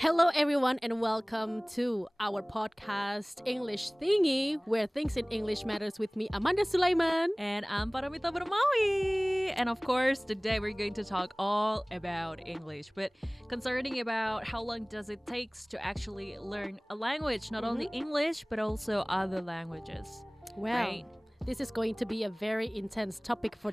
Hello, everyone, and welcome to our podcast English Thingy, where things in English matters with me, Amanda Sulaiman. And I'm Paramita Bermawi. And of course, today we're going to talk all about English, but concerning about how long does it takes to actually learn a language, not only mm-hmm. English, but also other languages. Well, Right. this is going to be a very intense topic for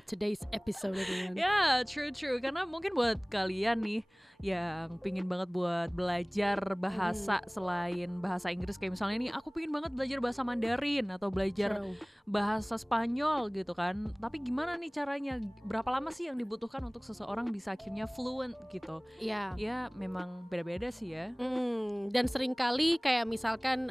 today's episode, everyone. Ya, true true. Karena mungkin buat kalian nih yang pingin banget buat belajar bahasa selain bahasa Inggris kayak misalnya nih aku pingin banget belajar bahasa Mandarin atau belajar True. bahasa Spanyol gitu kan. Tapi gimana nih caranya? Berapa lama sih yang dibutuhkan untuk seseorang bisa akhirnya fluent gitu? Ya. Ya, memang beda-beda sih ya. Hmm, dan sering kali kayak misalkan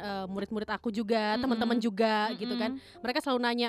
eh, murid-murid aku juga, Mm-mm. teman-teman juga gitu kan, mereka selalu nanya,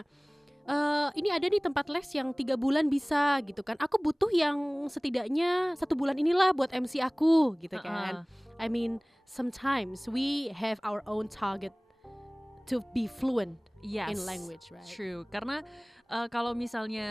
"Eh, ini ada nih tempat les yang tiga bulan bisa gitu kan. Aku butuh yang setidaknya satu bulan inilah buat MC aku gitu kan. Uh-uh. I mean, sometimes we have our own target to be fluent Yes. in language, right? True, karena uh, kalau misalnya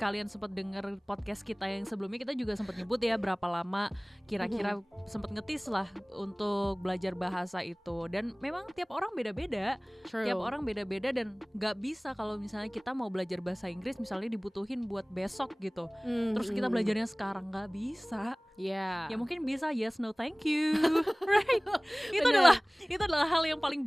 kalian sempat dengar podcast kita yang sebelumnya kita juga sempat nyebut ya berapa lama kira-kira sempat ngetis lah untuk belajar bahasa itu. Dan memang tiap orang beda-beda, tiap orang beda-beda dan nggak bisa kalau misalnya kita mau belajar bahasa Inggris misalnya dibutuhin buat besok gitu, Mm, terus kita mm. belajarnya sekarang nggak bisa, Ya. ya mungkin bisa yes no thank you, right? itu Bener. adalah itu adalah hal yang paling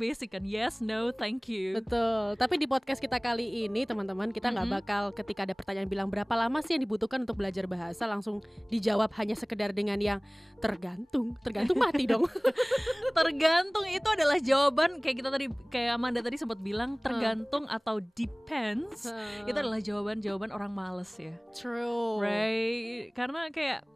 basic kan yes no thank you. Betul. Tapi di podcast kita kali ini, teman-teman, kita nggak Mhm. bakal ketika ada pertanyaan bilang berapa lama sih yang dibutuhkan untuk belajar bahasa langsung dijawab hanya sekedar dengan yang tergantung. Tergantung mati dong. tergantung itu adalah jawaban kayak kita tadi kayak Amanda tadi sempat bilang tergantung atau depends itu adalah jawaban-jawaban orang males ya true. right karena kayak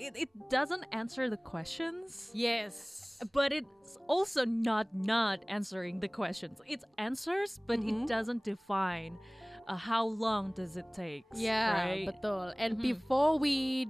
it, it doesn't answer the questions Yes. but it's also not not answering the questions it answers but Mhm. it doesn't define uh, how long does it take Ya, right betul. And Mhm. before we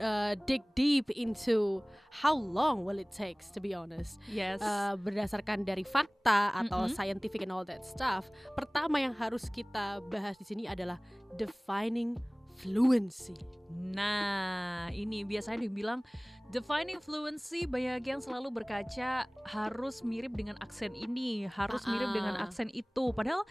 uh, dig deep into how long will it takes to be honest, yes uh, berdasarkan dari fakta atau Mhm. scientific and all that stuff, pertama yang harus kita bahas di sini adalah defining fluency. Nah, ini biasanya dibilang defining fluency banyak yang selalu berkaca harus mirip dengan aksen ini, harus mirip dengan aksen itu. Padahal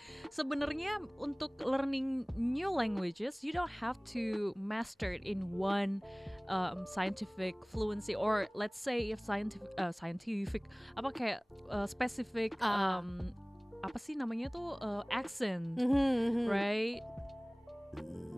sebenarnya untuk learning new languages, you don't have to master it in one um, scientific fluency or let's say if scientific uh, scientific apa kayak uh, specific Ah. um, apa sih namanya tuh uh, accent, Mhm, mhm. right?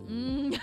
Mm.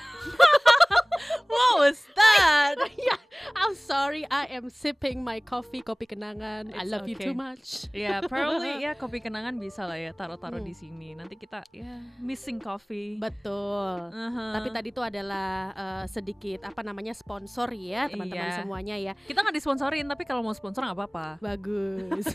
What was that? yeah, I'm sorry. I am sipping my coffee, kopi kenangan. I It's love you okay. too much. Ya, probably ya kopi kenangan bisa lah ya taruh-taruh Hmm. di sini. Nanti kita ya missing coffee. Betul. Aha. Tapi tadi itu adalah uh, sedikit apa namanya sponsor ya teman-teman Iya. semuanya ya. kita nggak disponsorin, tapi kalau mau sponsor nggak apa-apa. Bagus.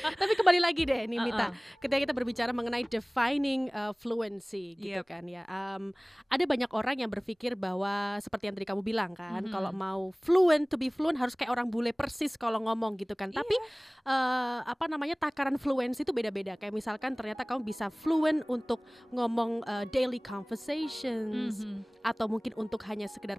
Tapi kembali lagi deh nih Mita. Uh-uh. Ketika kita berbicara mengenai defining uh, fluency gitu Yep. kan ya. Um, ada banyak orang yang berpikir bahwa seperti yang tadi kamu bilang kan, Mhm. kalau mau fluent to be fluent harus kayak orang bule persis kalau ngomong gitu kan. Tapi uh, apa namanya takaran fluency itu beda-beda. Kayak misalkan ternyata kamu bisa fluent untuk ngomong uh, daily conversations Mhm. atau mungkin untuk hanya sekedar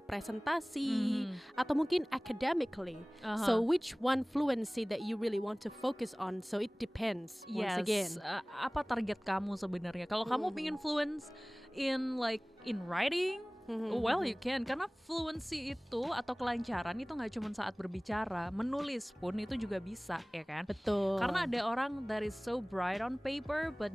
presentasi Mhm. atau mungkin academically. Aha. So which one fluency that you really want to focus on? So it depends once Yes, again. uh, apa target kamu sebenarnya? Kalau kamu Mhm. pingin fluence in like in writing, Mhm, well mhm. you can karena fluency itu atau kelancaran itu nggak cuma saat berbicara, menulis pun itu juga bisa, ya kan? betul. Karena ada orang that is so bright on paper but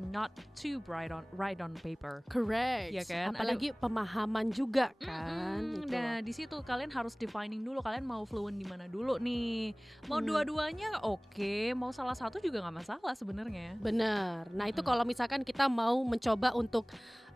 not too bright on right on paper. correct. Iya kan? Ada- Apalagi pemahaman juga kan. Gitu Nah di situ kalian harus defining dulu kalian mau fluent di mana dulu nih. Mau Hmm. dua-duanya oke, mau salah satu juga nggak masalah sebenarnya. Benar. Nah itu Mm-mm. kalau misalkan kita mau mencoba untuk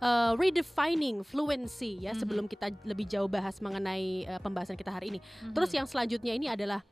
uh, redefining fluency ya Mhm. sebelum kita lebih jauh bahas mengenai uh, pembahasan kita hari ini. Mhm. Terus yang selanjutnya ini adalah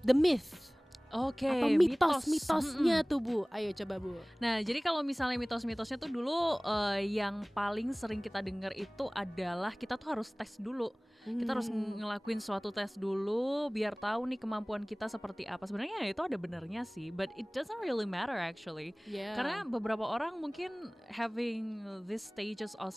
the myth. Oke, atau mitos. mitos-mitosnya Mm-mm. tuh Bu? Ayo coba Bu. Nah, jadi kalau misalnya mitos-mitosnya tuh dulu eh, yang paling sering kita dengar itu adalah kita tuh harus tes dulu. Kita harus Hmm. ngelakuin suatu tes dulu biar tahu nih kemampuan kita seperti apa. Sebenarnya itu ada benernya sih, but it doesn't really matter actually. Yeah. Karena beberapa orang mungkin having these stages of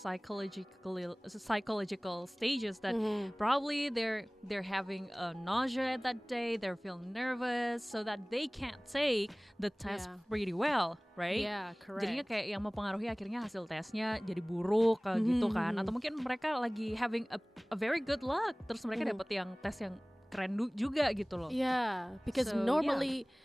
psychological psychological stages that Mhm. probably they're they're having a nausea that day, they're feeling nervous so that they can't take the test Yeah. pretty well, right? Yeah, correct. Jadinya kayak yang mempengaruhi akhirnya hasil tesnya jadi buruk kayak gitu kan. Mhm. Atau mungkin mereka lagi having a, a very good luck terus mereka Mhm. dapet yang tes yang keren juga gitu loh. Yeah, because So, yeah. normally,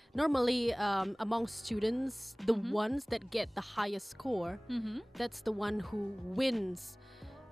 normally um, among students, the Mhm. ones that get the highest score, Mhm. that's the one who wins.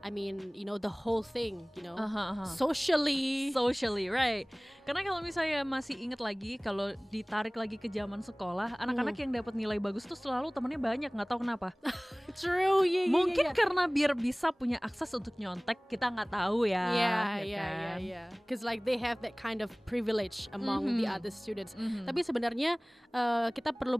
I mean, you know, the whole thing. You know, Aha, aha. socially. socially right karena kalau misalnya masih inget lagi kalau ditarik lagi ke zaman sekolah anak-anak Mhm. yang dapat nilai bagus tuh selalu temennya banyak nggak tahu kenapa True, yeah, yeah, mungkin yeah. karena biar bisa punya akses untuk nyontek kita nggak tahu ya Yeah, ya yeah, yeah, kan? yeah. Because like they have that kind of privilege among the Mhm. other students. Mhm. Tapi sebenarnya eh, kita perlu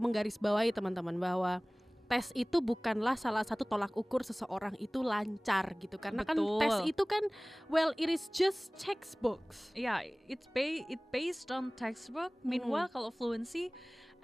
menggarisbawahi teman-teman bahwa tes itu bukanlah salah satu tolak ukur seseorang itu lancar gitu karena kan tes Betul. itu kan well it is just textbooks. ya it's ba it based on textbook meanwhile kalau fluency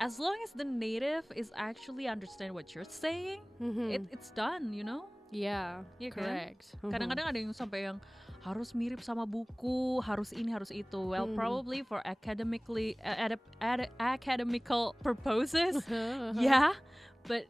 as long as the native is actually understand what you're saying Mhm. it, it's done you know yeah, Iya kan? correct. Mhm. kadang-kadang ada yang sampai yang harus mirip sama buku, harus ini harus itu. Well, Mhm. probably for academically uh, ad, ad, academical purposes, yeah. But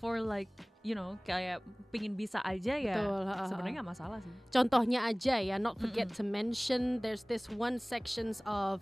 for like you know kayak pingin bisa aja ya, ha-ha. sebenarnya nggak masalah sih. Contohnya aja ya, not forget to mention there's this one sections of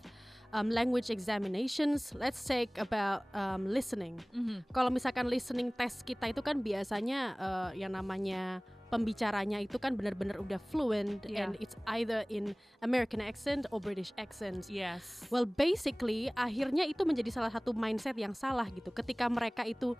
um, language examinations. Let's take about um, listening. Mhm. Kalau misalkan listening test kita itu kan biasanya uh, yang namanya pembicaranya itu kan benar-benar udah fluent Yeah. and it's either in American accent or British accent. Yes. Well, basically akhirnya itu menjadi salah satu mindset yang salah gitu. Ketika mereka itu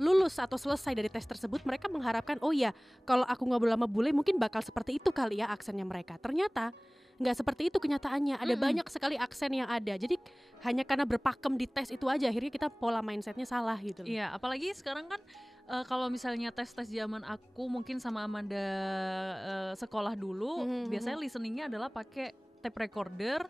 lulus atau selesai dari tes tersebut, mereka mengharapkan, oh ya, kalau aku ngobrol sama bule mungkin bakal seperti itu kali ya aksennya mereka. Ternyata nggak seperti itu kenyataannya. Ada Mm-mm. banyak sekali aksen yang ada. Jadi hanya karena berpakem di tes itu aja, akhirnya kita pola mindsetnya salah gitu. loh. Iya, apalagi sekarang kan eh, kalau misalnya tes-tes zaman aku mungkin sama Amanda eh, sekolah dulu, Mhm, biasanya listeningnya adalah pakai tape recorder.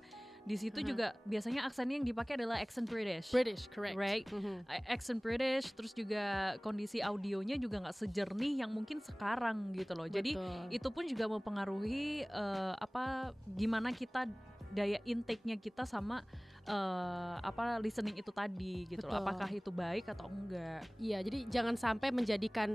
Di situ Mhm. juga biasanya aksennya yang dipakai adalah accent British. British, correct. Right. A- accent British terus juga kondisi audionya juga nggak sejernih yang mungkin sekarang gitu loh jadi Betul. itu pun juga mempengaruhi eh, apa gimana kita daya intake-nya kita sama eh, apa listening itu tadi gitu loh apakah itu baik atau enggak Iya, jadi jangan sampai menjadikan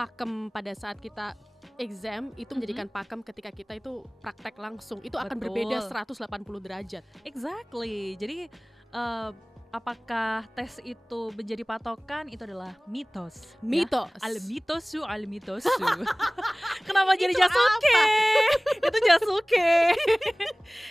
pakem pada saat kita exam itu menjadikan pakem ketika kita itu praktek langsung. Itu akan Betul. berbeda 180 derajat. exactly jadi eh, apakah tes itu menjadi patokan itu adalah mitos ya. Mitos. al mitosu al mitosu kenapa jadi Itu Jasuke itu Jasuke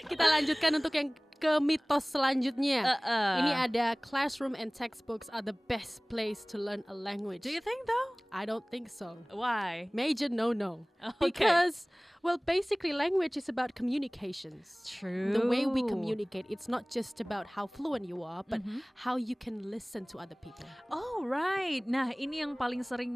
Kita lanjutkan untuk yang ke mitos selanjutnya. Uh-uh. Ini ada classroom and textbooks are the best place to learn a language. Do you think though? I don't think so. Why? Major no no. Okay. Because well basically language is about communications. True. The way we communicate, it's not just about how fluent you are, but Mhm. how you can listen to other people. Oh right. Nah ini yang paling sering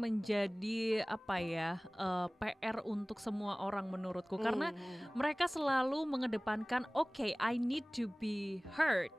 menjadi apa ya eh, PR untuk semua orang menurutku karena Mm. mereka selalu mengedepankan okay I need to be heard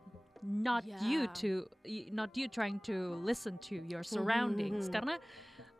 not you to not you trying to listen to your surroundings mhm. karena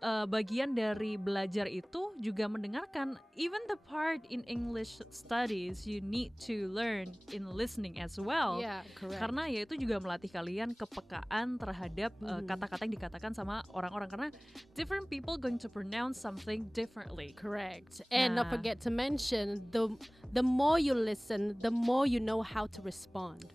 eh, bagian dari belajar itu juga mendengarkan even the part in English studies you need to learn in listening as well yeah, correct. karena ya itu juga melatih kalian kepekaan terhadap uh, Mhm. kata-kata yang dikatakan sama orang-orang karena different people going to pronounce something differently. Correct. And not Nah. forget to mention the the more you listen, the more you know how to respond.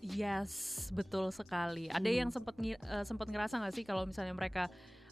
Yes, betul sekali. Ada Mhm. yang sempat uh, sempat ngerasa nggak sih kalau misalnya mereka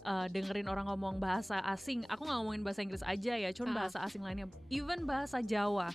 uh, dengerin orang ngomong bahasa asing, aku nggak ngomongin bahasa Inggris aja ya, cuman Ah. bahasa asing lainnya, even bahasa Jawa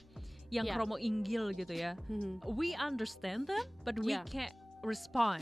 yang Yeah. kromo inggil gitu ya. Mhm. We understand them, but we Yeah. can't respond.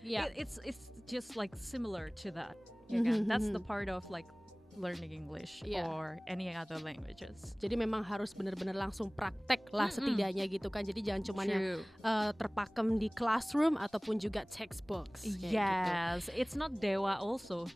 Yeah. It- it's it's just like similar to that. Ya kan? Mhm, That's the mhm. part of like learning English Yeah. or any other languages. Jadi memang harus benar-benar langsung praktek lah Mm-mm. setidaknya gitu kan. Jadi jangan cuma yang uh, terpakem di classroom ataupun juga textbooks. gitu. Yes, it's not dewa also.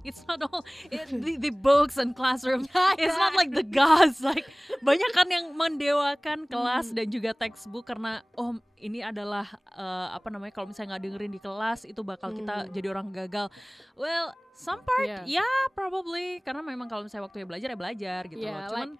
It's not all it, the, the books and classroom. It's not like the gods. Like banyak kan yang mendewakan kelas Hmm. dan juga textbook karena oh ini adalah eh, apa namanya kalau misalnya nggak dengerin di kelas itu bakal kita Hmm. jadi orang gagal. Well, some part Yeah. yeah probably karena memang kalau misalnya waktunya belajar ya belajar gitu Yeah, loh. Cuman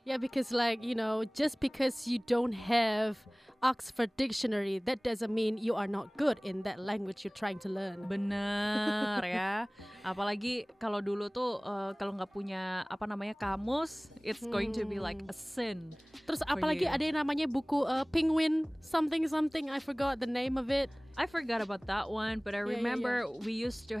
Yeah, because like you know, just because you don't have Oxford Dictionary, that doesn't mean you are not good in that language you're trying to learn. Bener ya, apalagi kalau dulu tuh eh, kalau nggak punya apa namanya kamus, it's going to be like a sin. Terus apalagi you. ada yang namanya buku uh, Penguin something something, I forgot the name of it. I forgot about that one, but I Yeah, yeah, remember we used to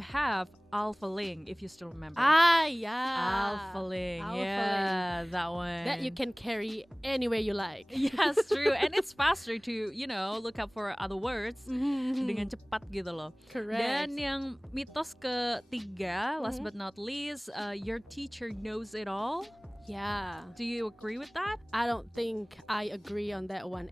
have Alpha Ling, if you still remember. Ah, yeah. Alpha Ling, Alpha yeah, that one. That you can carry anywhere you like. Yes, true, and it's faster to you know look up for other words Mhm, dengan cepat gitu loh. Correct. Dan yang mitos ketiga, last Mhm. but not least, uh, your teacher knows it all. yeah. Do you agree with that? I don't think I agree on that one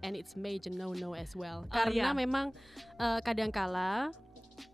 and it's major no-no as well. Oh, Karena yeah. memang uh, kadangkala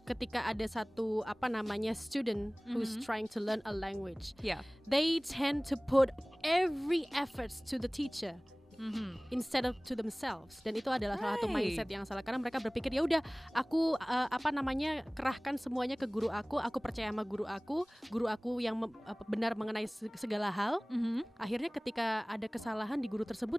ketika ada satu apa namanya student who's Mhm. trying to learn a language, Yeah. they tend to put every efforts to the teacher Mhm. instead of to themselves. Dan itu adalah salah satu Right. mindset yang salah karena mereka berpikir ya udah aku uh, apa namanya kerahkan semuanya ke guru aku, aku percaya sama guru aku, guru aku yang apa, benar mengenai se- segala hal. Mhm. Akhirnya ketika ada kesalahan di guru tersebut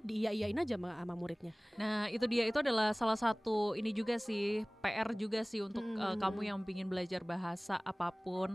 diiya-iyain aja sama, sama muridnya. Nah, itu dia itu adalah salah satu ini juga sih PR juga sih untuk uh, Hmm. kamu yang ingin belajar bahasa apa pun.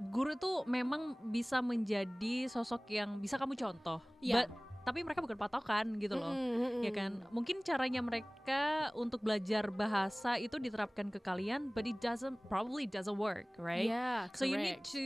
Guru itu memang bisa menjadi sosok yang bisa kamu contoh. Iya. But- tapi mereka bukan patokan gitu loh. Mm-mm, Ya kan? Mungkin caranya mereka untuk belajar bahasa itu diterapkan ke kalian, but it doesn't probably doesn't work, right? Yeah, So you need correct. to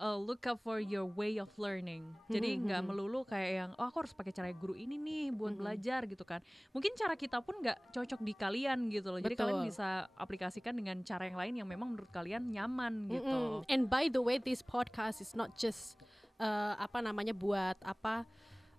uh, look up for your way of learning. Jadi nggak mhm. melulu kayak yang oh aku harus pakai cara guru ini nih buat Mhm. belajar gitu kan. Mungkin cara kita pun nggak cocok di kalian gitu loh. Jadi kalian Betul. bisa aplikasikan dengan cara yang lain yang memang menurut kalian nyaman gitu. Mm-mm. And by the way, this podcast is not just uh, apa namanya buat apa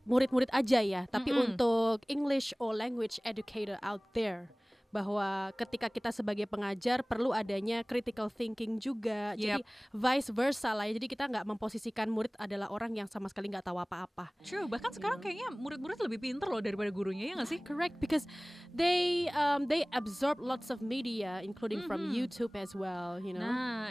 murid-murid aja ya, tapi Mm-mm. untuk English or language educator out there bahwa ketika kita sebagai pengajar perlu adanya critical thinking juga. Jadi vice versa lah ya. Jadi kita nggak memposisikan murid adalah orang yang sama sekali nggak tahu apa-apa. True. Bahkan sekarang Iya. kayaknya murid-murid lebih pinter loh daripada gurunya ya nggak sih? Correct because they um, they absorb lots of media including from Mhm. YouTube as well, you know. Nah,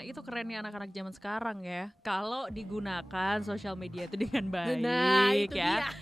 itu kerennya anak-anak zaman sekarang ya. Kalau digunakan sosial media itu dengan baik Nah, itu ya. dia.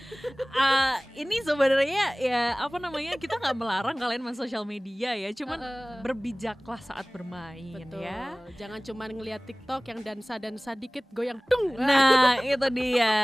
Ah, ini sebenarnya ya apa namanya kita nggak melarang kalian main sosial media ya, cuman Uh-uh. berbijaklah saat bermain Betul. ya. Jangan cuma ngelihat TikTok yang dansa-dansa dikit goyang tung. Nah, itu dia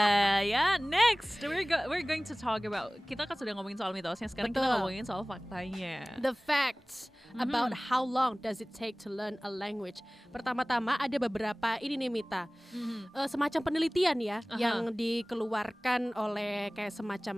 ya. Next, we're go- we're going to talk about kita kan sudah ngomongin soal mitosnya, sekarang kita Betul. ngomongin soal faktanya. The facts about Mhm. how long does it take to learn a language. Pertama-tama ada beberapa ini nih Mita, Mhm. eh, semacam penelitian ya Aha. yang dikeluarkan oleh kayak semacam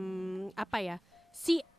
apa ya?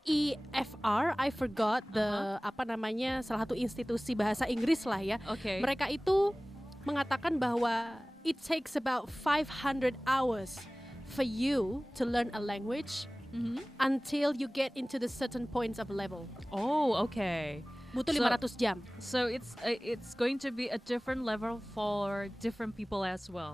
CEFR, I forgot the apa namanya salah satu institusi bahasa Inggris lah ya. Oke. Mereka itu mengatakan bahwa it takes about 500 hours for you to learn a language Mhm. until you get into the certain points of level. Oh, okay. Butuh So- 500 jam. So it's uh, it's going to be a different level for different people as well.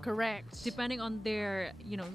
Correct. depending on their you know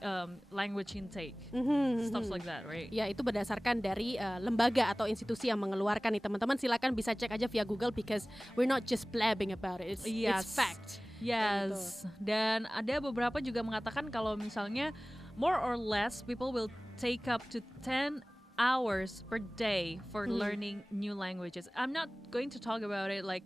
um, language intake Mhm, stuff mhm. like that right Ya itu berdasarkan dari uh, lembaga atau institusi yang mengeluarkan nih teman-teman silakan bisa cek aja via Google because we're not just blabbing about it. It's, Yes. it's fact. yes dan ada beberapa juga mengatakan kalau misalnya more or less people will take up to 10 hours per day for Mhm. learning new languages i'm not going to talk about it like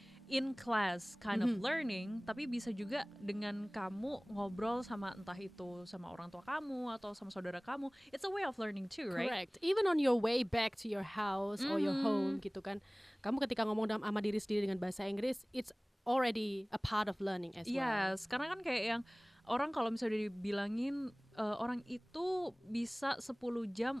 in class kind of Mhm. learning tapi bisa juga dengan kamu ngobrol sama entah itu sama orang tua kamu atau sama saudara kamu it's a way of learning too right Correct. Even on your way back to your house or your Mhm. home gitu kan. Kamu ketika ngomong dalam sama diri sendiri dengan bahasa Inggris, it's already a part of learning as well. Yes, karena kan kayak yang orang kalau misalnya dibilangin eh, orang itu bisa 10 jam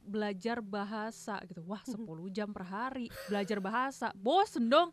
belajar bahasa gitu. Wah, 10 jam per hari belajar bahasa. Bosen dong.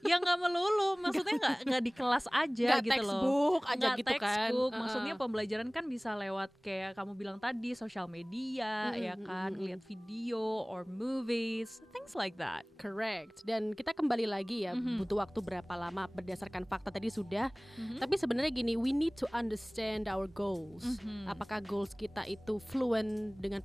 ya nggak melulu, maksudnya nggak nggak di kelas aja Nggak gitu loh. textbook aja Nggak gitu kan. textbook. Maksudnya Heeh. pembelajaran kan bisa lewat kayak kamu bilang tadi sosial media Mm, ya mm, kan, mm, mm. lihat video or movies, things like that. Correct. Dan kita kembali lagi ya, Mhm. butuh waktu berapa lama berdasarkan fakta tadi sudah. Mhm. Tapi sebenarnya gini, we need to understand our goals. Mhm. Apakah goals kita itu fluent dengan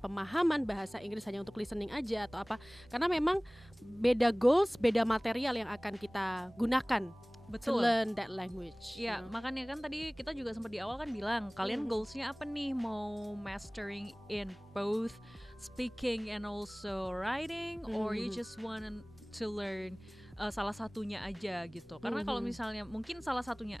pemahaman bahasa Inggris hanya untuk listening aja atau apa? Karena memang beda goals, beda material yang akan kita gunakan to Betul. learn that language. you Iya, know. makanya kan tadi kita juga sempat di awal kan bilang kalian Mhm. goalsnya apa nih mau mastering in both speaking and also writing or you Mhm. just want to learn uh, salah satunya aja gitu. Karena kalau Mhm. misalnya mungkin salah satunya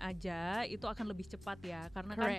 aja itu akan lebih cepat ya karena kan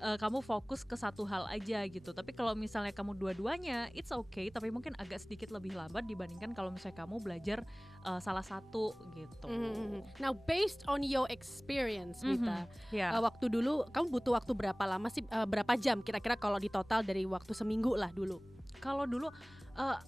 uh, kamu fokus ke satu hal aja gitu. Tapi kalau misalnya kamu dua-duanya it's okay tapi mungkin agak sedikit lebih lambat dibandingkan kalau misalnya kamu belajar uh, salah satu gitu. Mhm. Now based on your experience, Mhm. Mita, Ya. uh, waktu dulu kamu butuh waktu berapa lama sih? uh, berapa jam kira-kira kalau di total dari waktu seminggu lah dulu? kalau dulu eh,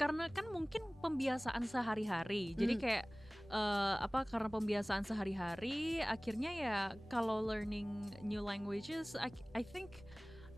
karena kan mungkin pembiasaan sehari-hari jadi Hmm. kayak eh, apa karena pembiasaan sehari-hari akhirnya ya kalau learning new languages I, I think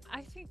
I think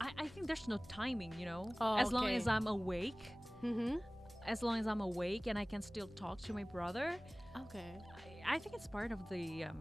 I, I think there's no timing you know Oh, as long okay. as I'm awake Mhm. as long as I'm awake and I can still talk to my brother Okay. I, I think it's part of the um,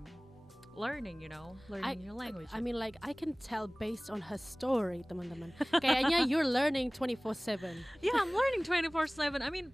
learning you know learning your language I mean like I can tell based on her story, teman-teman. Kayaknya you're learning 24/7. yeah i'm learning 24 7 i mean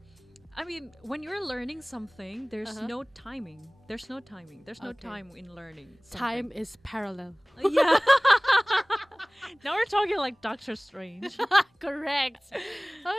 i mean when you're learning something there's Uh-huh. no timing there's no timing there's no time in learning Time is parallel. yeah now we're talking like doctor strange Correct.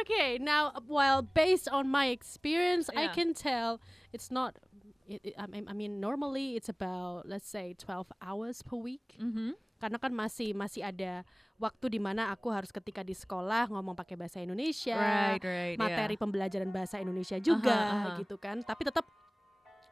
Okay, now while based on my experience, I can tell it's not. It, it- I mean, I mean, normally it's about let's say 12 hours per week. mm-hmm. Karena kan masih masih ada waktu di mana aku harus ketika di sekolah ngomong pakai bahasa Indonesia, right right materi pembelajaran bahasa Indonesia juga Aha, aha. gitu kan. Tapi tetap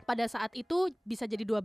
pada saat itu bisa jadi 12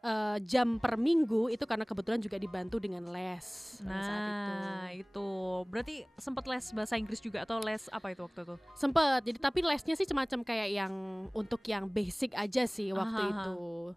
eh, jam per minggu itu karena kebetulan juga dibantu dengan les pada saat itu. nah itu berarti sempat les bahasa Inggris juga atau les apa itu waktu itu Sempet, jadi tapi lesnya sih semacam kayak yang untuk yang basic aja sih waktu Aha, aha. itu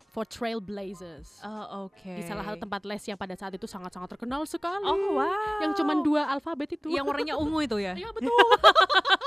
for trailblazers. oh oke Di salah satu tempat les yang pada saat itu sangat-sangat terkenal sekali. oh wow Yang cuma dua alfabet itu. yang warnanya ungu itu ya Iya betul.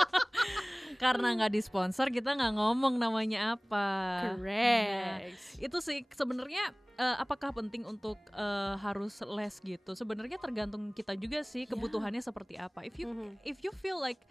karena nggak disponsor kita nggak ngomong namanya apa Nah, Correct. itu sih sebenarnya eh, apakah penting untuk eh, harus les gitu sebenarnya tergantung kita juga sih Ya. kebutuhannya seperti apa if you Mhm. if you feel like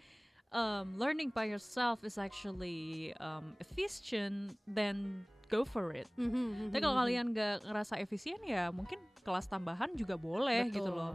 um, learning by yourself is actually um, efficient then go for it Mhm, tapi kalau mhm, kalian nggak ngerasa efisien ya mungkin kelas tambahan juga boleh gitu Betul. loh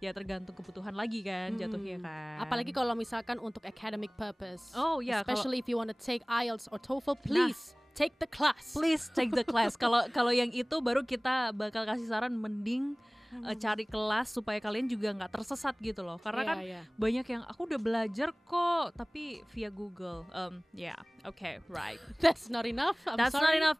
ya tergantung kebutuhan lagi kan jatuhnya Mhm. kan Apalagi kalau misalkan untuk academic purpose. oh ya kalau Especially if you want to take IELTS or TOEFL, please take the class. please take the class kalau kalau yang itu baru kita bakal kasih saran mending uh, Mhm. cari kelas supaya kalian juga nggak tersesat gitu loh karena Iya, kan iya. banyak yang aku udah belajar kok tapi via Google um yeah okay right That's not enough. I'm that's not sorry. enough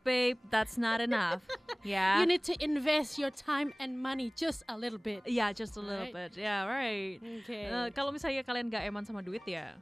babe that's not enough yeah You need to invest your time and money just a little bit. yeah just a little Right. bit yeah right Okay. Uh, kalau misalnya kalian gak eman sama duit ya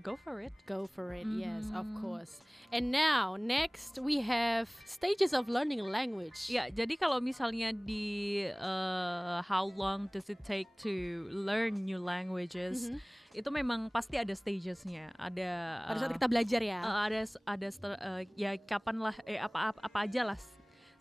go for it Go for it. Yes, of Mhm. course. And now, next we have stages of learning language. Ya, jadi kalau misalnya di uh, how long does it take to learn new languages, Mhm. itu memang pasti ada stagesnya. Ada Pada saat uh, kita belajar ya. uh, ada ada uh, ya kapan lah eh apa apa, apa aja lah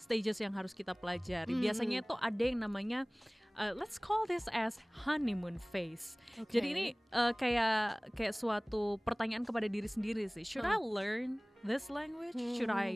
stages yang harus kita pelajari. Hmm. Biasanya itu ada yang namanya uh, let's call this as honeymoon phase. Okay. Jadi ini uh, kayak kayak suatu pertanyaan kepada diri sendiri sih. Should I Huh. learn this language? Should Hmm. I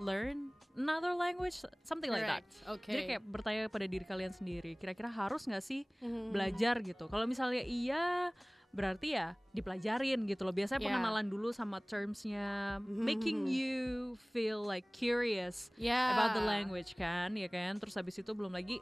learn another language? Something like that. Okay. Jadi kayak bertanya pada diri kalian sendiri, kira-kira harus nggak sih Mhm. belajar gitu? Kalau misalnya iya, berarti ya dipelajarin gitu loh. Biasanya Yeah. pengenalan dulu sama termsnya, Mhm, making you feel like curious Yeah. about the language kan, ya kan? Terus habis itu belum lagi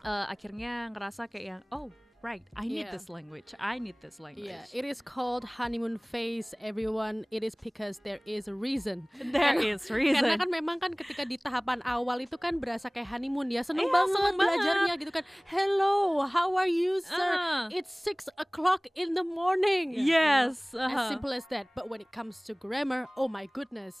eh, akhirnya ngerasa kayak yang oh right, I need Yeah. this language. I need this language. Yeah, it is called honeymoon phase, everyone. It is because there is a reason. There is reason. Karena kan memang kan ketika di tahapan awal itu kan berasa kayak honeymoon ya seneng Iya, banget seneng belajarnya gitu kan. Hello, how are you, sir? Ah. It's six o'clock in the morning. you know? yes. As uh-huh. simple as that. But when it comes to grammar, oh my goodness,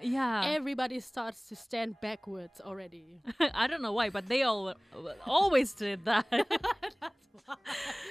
yeah. everybody starts to stand backwards already. I don't know why, but they all always did that.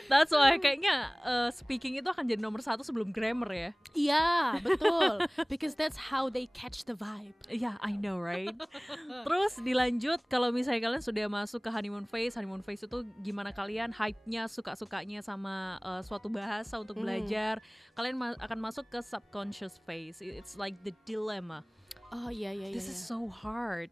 That's why kayaknya uh, speaking itu akan jadi nomor satu sebelum grammar ya. Iya, betul. Because that's how they catch the vibe. Yeah, I know, right? Terus dilanjut kalau misalnya kalian sudah masuk ke honeymoon phase, honeymoon phase itu gimana kalian hype-nya, suka-sukanya sama uh, suatu bahasa untuk Hmm. belajar. Kalian ma- akan masuk ke subconscious phase. It's like the dilemma. Oh iya iya iya. This is iya. so hard.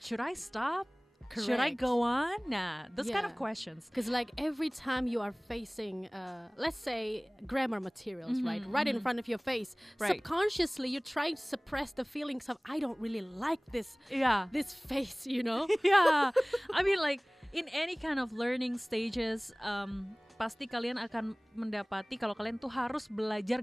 Should I stop? Should I go on? Nah, those kind of questions. Because like every time you are facing, uh, let's say grammar materials, right, Mhm, right in mhm. front of your face, Right. subconsciously you're trying to suppress the feelings of I don't really like this Yeah. this face, you know. yeah. I mean like in any kind of learning stages um pasti kalian akan mendapati kalau kalian tuh harus belajar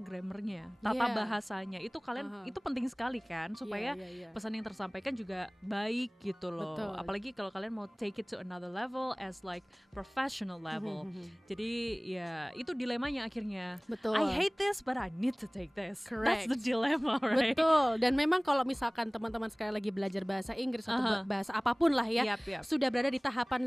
grammarnya, tata Yeah. bahasanya. Itu kalian Aha. itu penting sekali kan supaya Iya, iya, iya. pesan yang tersampaikan juga baik gitu loh. Betul. Apalagi kalau kalian mau take it to another level as like professional level. Mhm, mhm. Jadi ya itu dilemanya akhirnya. Betul. I hate this but I need to take this. That's the Correct. dilemma, right? Betul. Dan memang kalau misalkan teman-teman sekali lagi belajar bahasa Inggris atau Aha. ba- bahasa apa pun lah ya, Yap, yap. sudah berada di tahapan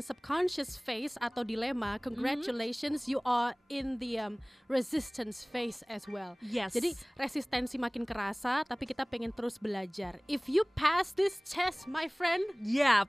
subconscious phase atau dilema, congratulations you are in the um, resistance phase as well. Yes. Jadi resistensi makin kerasa, tapi kita pengen terus belajar. If you pass this test, my friend, uh,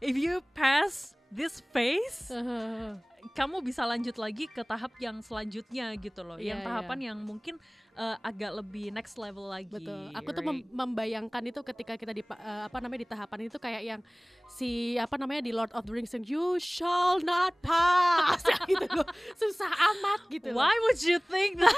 If you pass this phase, kamu bisa lanjut lagi ke tahap yang selanjutnya gitu loh. yang Iya, tahapan yang mungkin uh, agak lebih next level lagi. betul. Aku tuh mem- membayangkan itu ketika kita di eh, apa namanya di tahapan itu kayak yang si apa namanya di Lord of the Rings yang you shall not pass gitu loh. Susah amat gitu. loh. Why would you think that?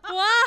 Why?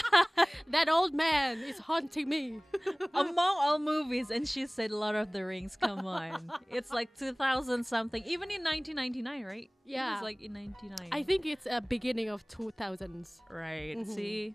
That old man is haunting me. Among all movies, and she said Lord of the Rings. Come on, it's like 2000 something. Even in 1999, right? It Yeah. was like in 99. I think it's a beginning of 2000s. right. Mhm. See,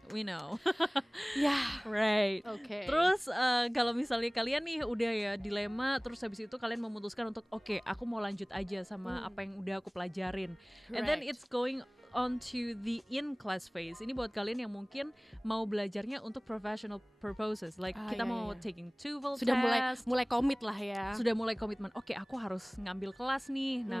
we know. Yeah. right. Oke. Terus eh, kalau misalnya kalian nih udah ya dilema, terus habis itu kalian memutuskan untuk oke aku mau lanjut aja sama Hmm. apa yang udah aku pelajarin. And then Correct. it's going on to the in class phase. Ini buat kalian yang mungkin mau belajarnya untuk professional purposes. Like Ah, kita iya, mau iya. taking TOEFL sudah mulai test. mulai komit lah ya. sudah mulai komitmen. Oke, aku harus ngambil kelas nih. Nah,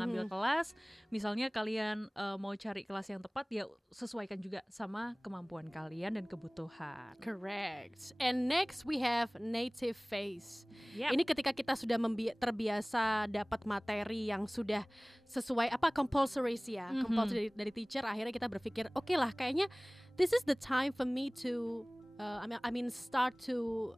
ngambil Mhm. kelas, misalnya kalian eh, mau cari kelas yang tepat ya sesuaikan juga sama kemampuan kalian dan kebutuhan. Correct. And next we have native phase. Yap. Ini ketika kita sudah terbiasa dapat materi yang sudah sesuai apa compulsory sih ya, Mhm. compulsory dari, dari teacher. Akhirnya kita berpikir, oke lah, kayaknya this is the time for me to, uh, I mean, I mean start to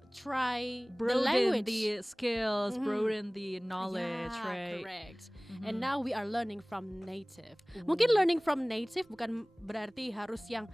try the broaden language. the skills, Mhm. broaden the knowledge, Yeah, right? Correct. Mhm. And now we are learning from native. Mungkin Ooh. learning from native bukan berarti harus yang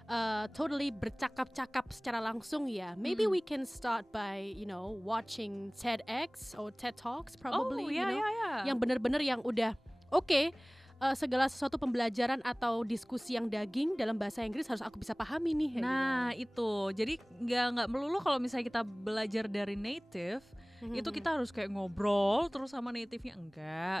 uh, totally bercakap-cakap secara langsung ya. Maybe Mm. we can start by you know watching TEDx or TED Talks oh, probably. yeah, you know, yeah, yeah. Yang bener-bener yang udah oke. uh, segala sesuatu pembelajaran atau diskusi yang daging dalam bahasa Inggris harus aku bisa pahami nih. Nah itu, jadi nggak nggak melulu kalau misalnya kita belajar dari native, gitu. itu kita harus kayak ngobrol terus sama native-nya enggak,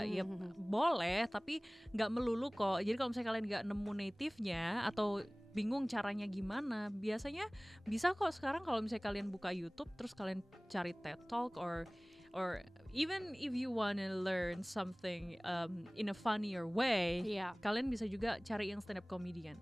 ya Mhm. boleh, tapi nggak melulu kok. Jadi kalau misalnya kalian nggak nemu native-nya atau bingung caranya gimana, biasanya bisa kok sekarang kalau misalnya kalian buka YouTube terus kalian cari TED Talk or or even if you wanna learn something um, in a funnier way, Iya. kalian bisa juga cari yang stand up comedian.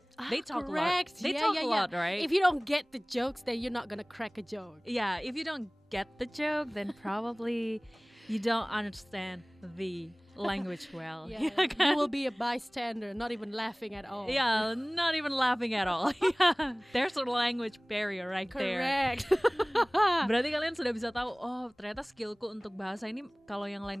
Ah, They talk correct. a lot. They Yeah, talk yeah, a yeah. lot, right? If you don't get the jokes, then you're not gonna crack a joke. yeah, if you don't get the joke, then probably you don't understand the language well. Yeah, Yeah, you will be a bystander, not even laughing at all. Yeah, not even laughing at all. yeah, there's a language barrier right there. correct. Berarti kalian sudah bisa tahu, oh ternyata skillku untuk bahasa ini kalau yang lain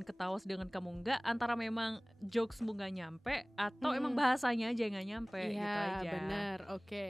ketawa sedangkan kamu enggak, antara memang jokesmu nggak nyampe atau emang Mm. bahasanya aja yang nggak nyampe gitu Iya, aja. benar. Oke.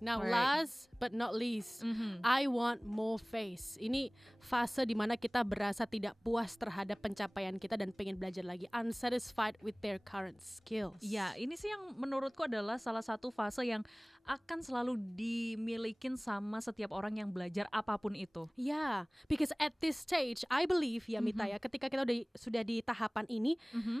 Now Alright. last but not least, Mhm. I want more face. Ini fase di mana kita berasa tidak puas terhadap pencapaian kita dan pengen belajar lagi, unsatisfied with their current skills. Ya, ini sih yang menurutku adalah salah satu fase yang akan selalu dimilikin sama setiap orang yang belajar apa pun itu. Yeah, because at this stage, I believe ya Mita Mhm. ya, ketika kita udah sudah di tahapan ini, Mhm.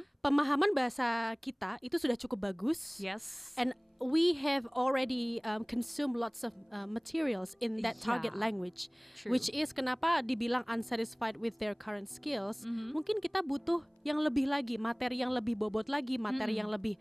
pemahaman bahasa kita itu sudah cukup bagus. Yes. And we have already um, consumed lots of uh, materials in that target Yeah, language, True. which is kenapa dibilang unsatisfied with their current skills. Mhm. Mungkin kita butuh yang lebih lagi, materi yang lebih bobot lagi, materi Mm-mm. yang lebih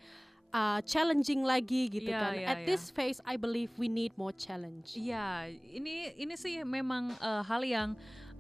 uh, challenging lagi gitu Iya, kan. iya, At iya. this phase, I believe we need more challenge. Iya, ini ini sih memang eh, hal yang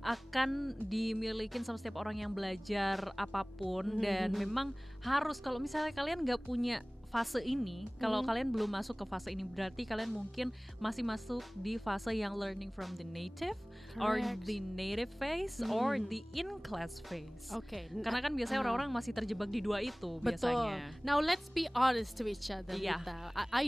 akan dimilikin sama setiap orang yang belajar apa pun Mhm, dan mhm. memang harus kalau misalnya kalian nggak punya fase ini, kalau Mhm. kalian belum masuk ke fase ini berarti kalian mungkin masih masuk di fase yang learning from the native or Correct. the native phase or Mhm. the in class phase. Oke. n- Karena kan biasanya uh, orang-orang masih terjebak di dua itu Betul. biasanya. Now let's be honest to each other. Mita. I, I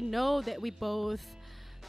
know that we both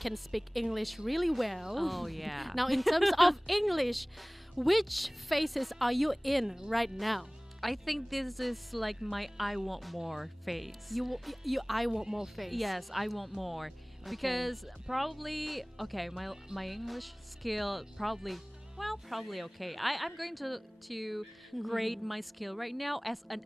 can speak English really well. Oh yeah. Now, in terms of English, which phases are you in right now? I think this is like my I want more phase. You, you, I want more phase. Yes, I want more Okay. because probably okay. My my English skill probably well probably okay. I I'm going to to grade Mhm. my skill right now as an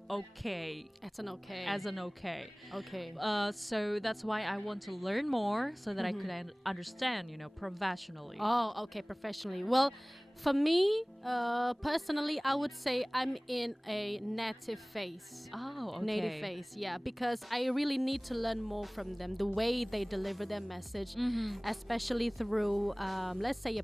okay, As an okay. as an okay. okay. Uh, so that's why I want to learn more so that I Mhm. could understand, you know, professionally. Oh, okay, professionally. Well, for me, uh, personally, I would say I'm in a native phase. Oh, okay. Native phase, yeah, because I really need to learn more from them, the way they deliver their message, Mhm. especially through, um, let's say, your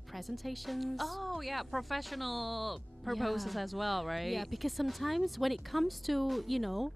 presentations. Oh yeah, professional purposes Yeah. as well, right? Yeah, because sometimes when it comes to, you know,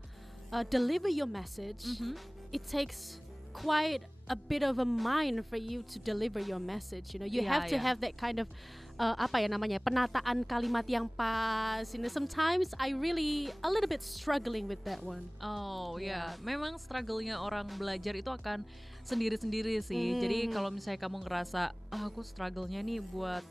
uh, deliver your message, Mhm. it takes quite a bit of a mind for you to deliver your message. You know, you Yeah, have to yeah. have that kind of uh, apa ya namanya penataan kalimat yang pas. You know, sometimes I really a little bit struggling with that one. Oh Yeah. ya, memang struggle-nya orang belajar itu akan sendiri-sendiri sih. Jadi Hmm. kalau misalnya kamu ngerasa, ah aku struggle-nya nih buat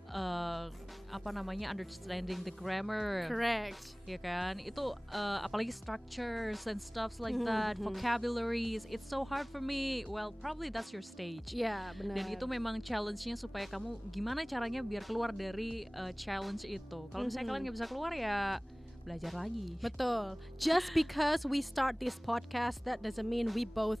eh, apa namanya understanding the grammar, Correct. ya kan? Itu eh, apalagi structures and stuffs like Mhm, that, mhm. vocabularies. It's so hard for me. Well, probably that's your stage. Ya, benar. Dan itu memang challenge-nya supaya kamu gimana caranya biar keluar dari eh, challenge itu. Kalau misalnya Mhm. kalian nggak bisa keluar ya belajar lagi. Betul. Just because we start this podcast, that doesn't mean we both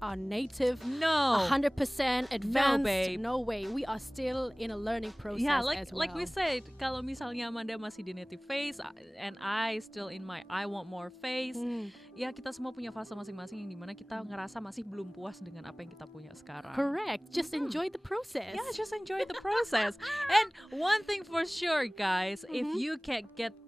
are native. No. 100% advanced. babe. No way. We are still in a learning process Yeah, like as like we well. said, kalau misalnya Amanda masih di native phase uh, and I still in my I want more phase, Hmm. ya kita semua punya fase masing-masing yang di mana kita ngerasa masih belum puas dengan apa yang kita punya sekarang. Correct. Just Mhm. enjoy the process. Yeah, just enjoy the process. and one thing for sure, guys, if Mhm. you can't get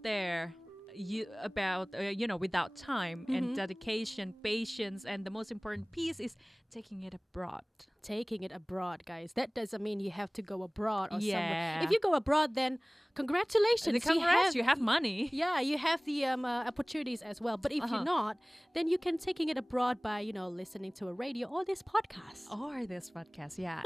there, you about uh, you know without time and Mhm. dedication, patience, and the most important piece is taking it abroad. Taking it abroad, guys. That doesn't mean you have to go abroad or somewhere. Yeah. If you go abroad, then congratulations. The congrats, you have, you money. Yeah, you have the um, uh, opportunities as well. But if Uh-huh. you're not, then you can taking it abroad by you know listening to a radio or this podcast. or this podcast yeah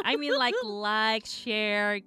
i mean like like share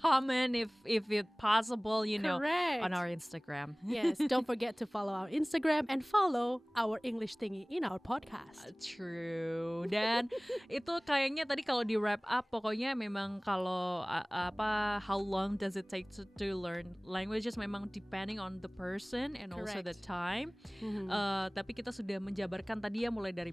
comment if if it's possible you know Correct. on our instagram yes, don't forget to follow our Instagram and follow our English thingy in our podcast. True. Dan itu kayaknya tadi kalau di wrap up pokoknya memang kalau a- apa how long does it take to, to learn languages memang depending on the person and also the Correct. time. Mhm. Eh, tapi kita sudah menjabarkan tadi ya mulai dari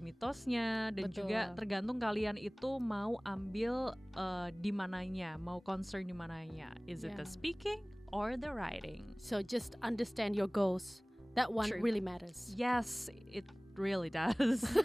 mitosnya dan juga Betul. tergantung kalian itu mau ambil eh, di mananya, mau concern di mananya. Is it the speaking or the writing? so just understand your goals. That one True. really matters. Yes, it really does.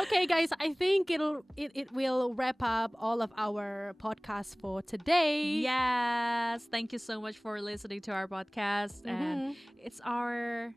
okay guys i think it'll it, it will wrap up all of our podcast for today yes, thank you so much for listening to our podcast and Mhm. it's our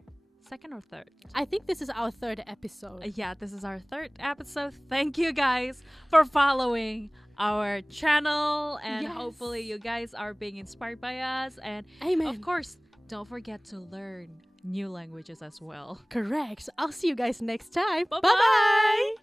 second or third. i think this is our third episode Uh, yeah, this is our third episode. Thank you guys for following our channel and Yes. hopefully you guys are being inspired by us and amen of course, don't forget to learn new languages as well. correct i'll see you guys next time Bye-bye.